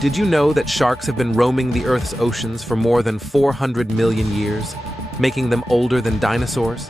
Did you know that sharks have been roaming the Earth's oceans for more than 400 million years, making them older than dinosaurs?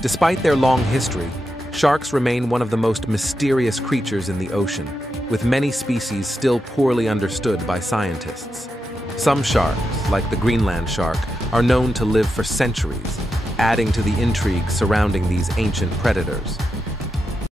Despite their long history, sharks remain one of the most mysterious creatures in the ocean, with many species still poorly understood by scientists. Some sharks, like the Greenland shark, are known to live for centuries, adding to the intrigue surrounding these ancient predators.